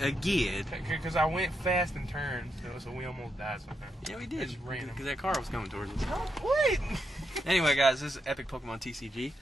again. Because I went fast in turns, so, so we almost died sometime. Yeah, we did. Because that car was coming towards us. Wait! Anyway, guys, this is Epic Pokemon TCG,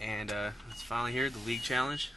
and uh, it's finally here, the League Challenge.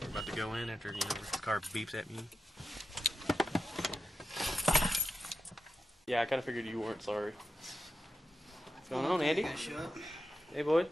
We're about to go in after you know the car beeps at me. Yeah, I kind of figured you weren't sorry. What's going on, Andy? Guys show up. Hey, Boyd.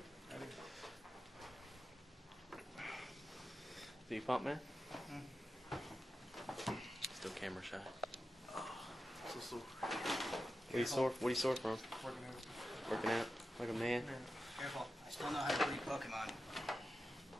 Do you pump, man? Still camera shy. So, so, What are you sore? What are you sore from? Working out Working out like a man. Careful. I still know how to breed Pokemon.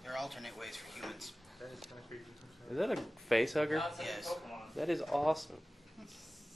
There are alternate ways for humans. that is kind of creepy. Is that a face hugger? Yes. That is awesome.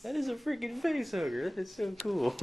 That is a freaking face hugger. That is so cool.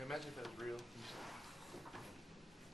Imagine if that was real.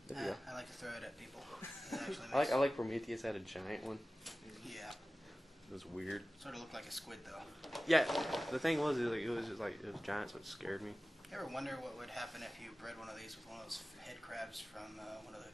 There Uh. I like to throw it at people. It actually I like makes- I like Prometheus had a giant one. Yeah. It was weird. Sort of looked like a squid, though. Yeah, the thing was, is like, it was just like it was giant, so it scared me. You ever wonder what would happen if you bred one of these with one of those head crabs from uh, one of the,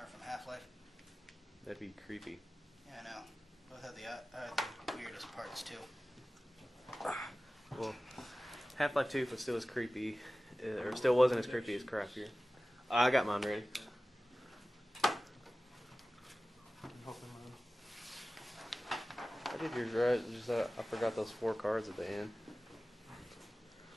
or from Half Life? That'd be creepy. Yeah, I know. Both have the, uh, uh, the weirdest parts too. Well, Half Life Two was still as creepy, uh, or still wasn't as creepy as Craftier. I got mine ready. Hoping, I did yours right. Just that I forgot those four cards at the end.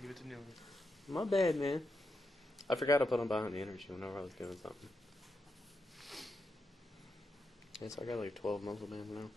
Leave it to Neil. My bad, man. I forgot to put them behind the energy whenever I was doing something. Yes, I got like 12 muscle bands now.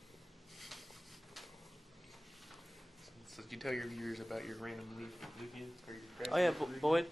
So, did you tell your viewers about your random leaf, Lugia? Or your Oh yeah, leaf Lugia? Boyd.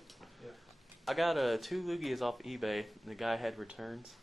Yeah. I got uh, two Lugias off eBay. The guy had returns,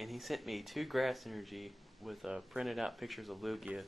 and he sent me two grass energy with uh, printed out pictures of Lugia,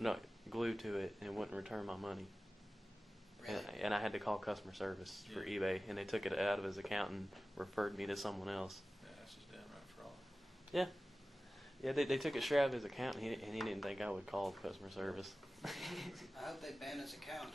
no glued to it, and wouldn't return my money. Really? And, and I had to call customer service for eBay, and they took it out of his account and referred me to someone else. Yeah, that's just downright fraud. Yeah, Yeah, they, they took it straight out of his account, and he, and he didn't think I would call customer service. I hope they ban his account.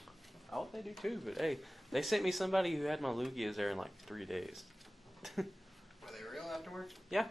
I hope they do too, but hey, they sent me somebody who had my Lugias there in like three days. Were they real afterwards? Yeah.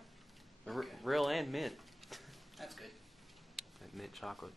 Okay. real and mint. That's good. Like mint chocolate.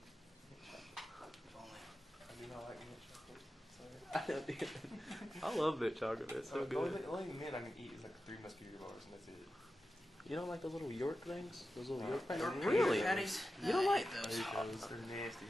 If only. I do not like mint chocolate. Sorry. I love mint chocolate. It's so Uh, the only, good. the only mint I can eat is like three musketeer bars, and that's it. You don't like the little York things? Those little Uh, York things? York really? patties? You don't I like hate those. those. They're nasty.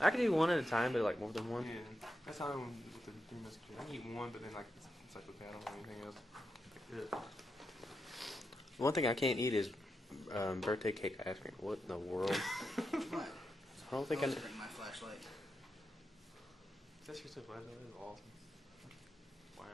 I can eat one at a time, but like more than one. Yeah. That's how I'm with the three musketeers. I can eat one, but then like it's, it's like okay, I don't have anything else. Like, ugh. One thing I can't eat is um, birthday cake ice cream. What in the world? What? I don't think I. I was bring my flashlight. That's your stuff. That is awesome. Wow.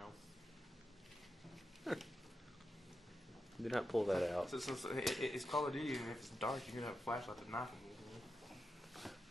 Do not pull that out. So, so, so it, it- it's Call of Duty, and if it's dark, you're gonna have a flashlight to knock them.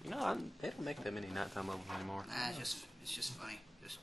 You know, I, they don't make that many nighttime levels anymore. Nah, it's just it's just funny. Just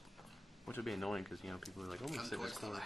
Which would be annoying because you know people are like, "Oh, I'm gonna sit in this corner."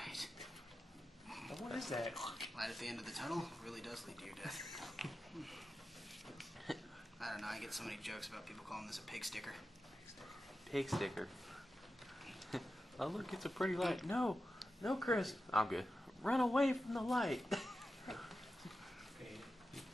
Light. Oh, what is that? Light at the end of the tunnel really does lead to your death. I don't know. I get so many jokes about people calling this a pig sticker. Pig sticker. oh look, it's a pretty light. No, no, Chris. I'm good. Run away from the light.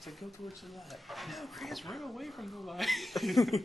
So go towards the light. No, Chris, run away from the light.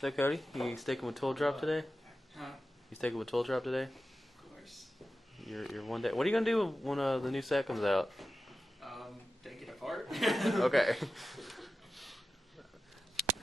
so Cody, you sticking with Tool Drop today? Huh? You sticking with Tool Drop today? Of course. You're, you're one day. What are you gonna do when uh, the new set comes out? Um, take it apart. Okay.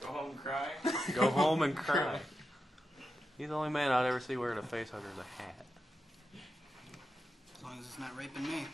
Go home and cry. Go home and cry. He's the only man I'd ever see wearing a face hugger as a hat. As long as it's not raping me.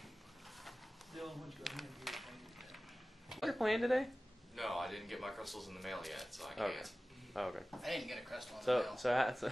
What you playing today? No, I didn't get my crystals in the mail yet, so I Okay. can't. Oh, okay. I didn't get a crystal in the mail. so, how, so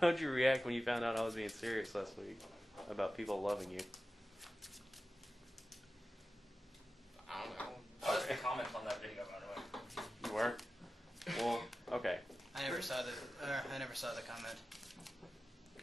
how'd you react when you found out I was being serious last week about people loving you? I don't know. I just the comments on that video, by the way. You were? Well, okay. I never saw the. Uh, I never saw the comment.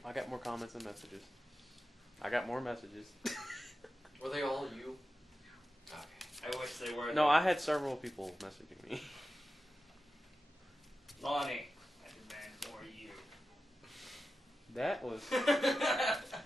I got more comments than messages. I got more messages. Were they all you? Okay. I wish they were. No, I had several people messaging me. Lonnie, I demand more you. That was.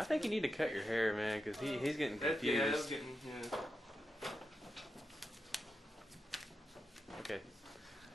I think you need to cut your hair, man, because he, he's getting That, yeah, that was confused. getting yeah. Okay.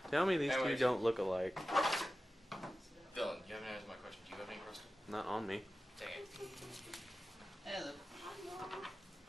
Tell me these two don't look alike. Dylan, you haven't answered my question. Do you have any crystal? Not on me. Dang it. Yeah, the,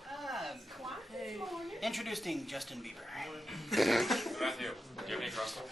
um, introducing Justin Bieber. Matthew, do you have any crystal?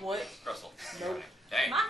What? Crystal. Nope. Dang. My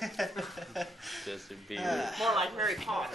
kid. Justin Bieber. Ah. More like Harry Potter.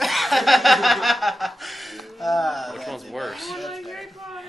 Ah, Which one's worse? More That's like. Harry Potter.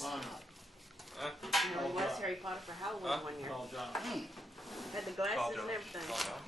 Huh? You know, was Harry Potter for Halloween Huh? one year. Hmm. Had the Call glasses John. and everything. Call John.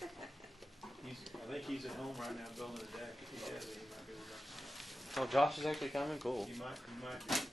He's, I think he's at home right now building a deck. If he has it, he might be able to. Oh, Josh is actually coming. Cool. He might, he might be.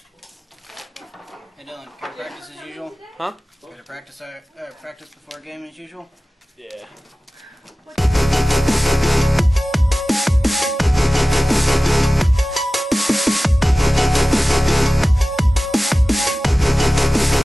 Hey Dylan, care to practice as usual? Huh? Care to practice, uh, uh, practice before a game as usual? Yeah.